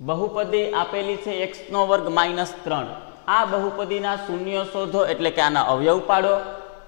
બહુપદી આપેલી છે એક્સ નો વર્ગ માઇનસ ત્રણ. આ બહુપદીના શૂન્ય શોધો એટલે કે આના અવયવ પાડો.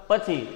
પછી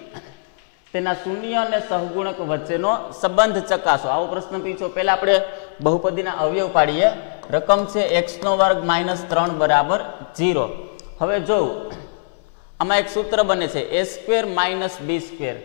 તેના શૂન્ય અને સહગુણક વચ્ચેનો સંબંધ ચકાસો. આવો પ્રશ્ન પૂછો. પહેલા આપણે બહુપદીના અવયવ પાડીએ. રકમ છે એક્સ નો વર્ગ માઇનસ ત્રણ બરાબર ઝીરો. હવે જોઉં. આમાં એક સૂત્ર બને છે A square minus B square.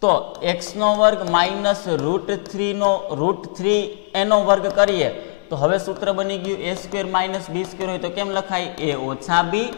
તો એક્સ નો વર્ગ માઇનસ રૂટ થ્રીનો રૂટ થ્રી એનો વર્ગ કરીએ. તો હવે સૂત્ર બની ગયું A square minus B square હોય તો કેમ લખાય? એ ઓછા બી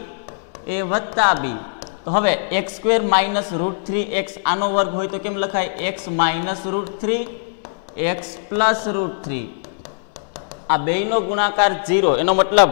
એ વત્તા બી તો હવે X square minus root three X આનો વર્ગ હોય તો કેમ લખાય? X minus root three X plus root three આ બેયનો ગુણાકાર ઝીરો એનો મતલબ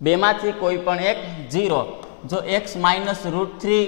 બેમાંથી કોઈ પણ એક ઝીરો જો એક્સ માઇનસ રૂટ થ્રી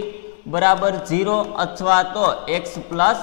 બરાબર ઝીરો અથવા તો એક્સ પ્લસ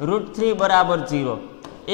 રૂટ થ્રી બરાબર ઝીરો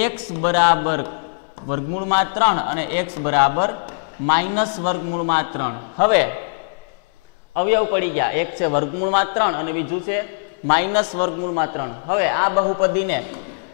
એક્સ બરાબર વર્ગમૂળમાં ત્રણ અને એક્સ બરાબર માઇનસ વર્ગમૂળમાં ત્રણ. હવે, અવયવ પડી ગયા. એક છે વર્ગમૂળમાં ત્રણ અને બીજું છે માઇનસ વર્ગમૂળમાં ત્રણ. હવે, આ બહુપદીને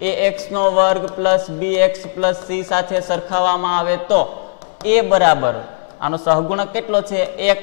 એ એક્સ નો વર્ગ plus B X plus C સાથે સરખાવવામાં આવે તો એ બરાબર, આનો સહગુણક કેટલો છે? એક.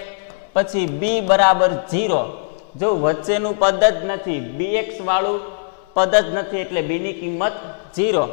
પછી બી બરાબર જીરો જો વચ્ચેનું પદ જ નથી બી એક્સ વાળું પદ જ નથી, એટલે બીની કિંમત જીરો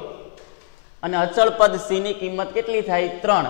અને અચળ પદ સી ની કિંમત કેટલી થાય? ત્રણ.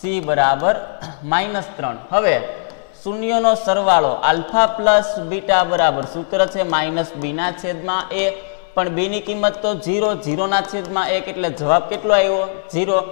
સી બરાબર માઇનસ ત્રણ. હવે, શૂન્યનો સરવાળો આલ્ફા પ્લસ બીટા બરાબર સૂત્ર છે, માઇનસ બીના છેદમાં એ પણ બીની કિંમત તો ઝીરો ઝીરોના છેદમાં એક, એટલે જવાબ કેટલો આવ્યો? ઝીરો.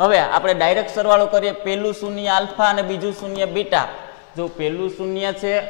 હવે, આપણે ડાયરેક્ટ સરવાળો કરીએ, પહેલું શૂન્ય આલ્ફા અને બીજું શૂન્ય બીટા. જો પહેલું શૂન્ય છે,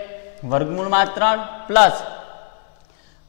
વર્ગમૂળમાં ત્રણ, પ્લસ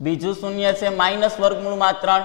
બીજું શૂન્ય છે, માઇનસ વર્ગમૂળમાં ત્રણ.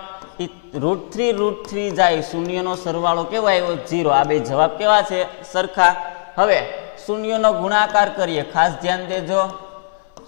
રૂટ થ્રી રૂટ થ્રી જાય, શૂન્યનો સરવાળો કેવો આવ્યો ઝીરો આ બે જવાબ કેવા છે? સરખા. હવે, શૂન્યનો ગુણાકાર કરીએ. ખાસ ધ્યાન દેજો.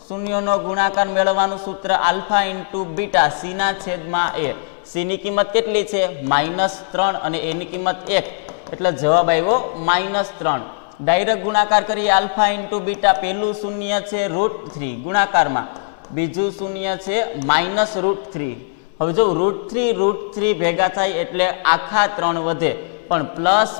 શૂન્યનો ગુણાકાર મેળવવાનું સૂત્ર આલ્ફા ઇન્ટુ બીટા સીના છેદમાં એ. સીની કિંમત કેટલી છે? માઇનસ ત્રણ અને એની કિંમત એક. એટલે જવાબ આવ્યો માઇનસ ત્રણ. ડાયરેક્ટ ગુણાકાર કરીએ. આલ્ફા ઇન્ટુ બીટા પહેલું શૂન્ય છે રૂટ થ્રી ગુણાકારમાં. બીજું શૂન્ય છે માઇનસ રૂટ થ્રી. હવે જો રૂટ થ્રી રૂટ થ્રી ભેગા થાય એટલે આખા ત્રણ વધે. પણ પ્લસ,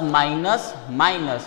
માઇનસ માઇનસ.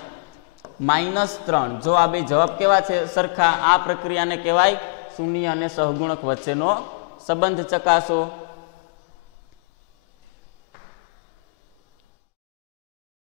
માઇનસ ત્રણ. જો આ બે જવાબ કેવા છે? સરખા. આ પ્રક્રિયાને કહેવાય શૂન્ય અને સહગુણક વચ્ચેનો સંબંધ ચકાસો.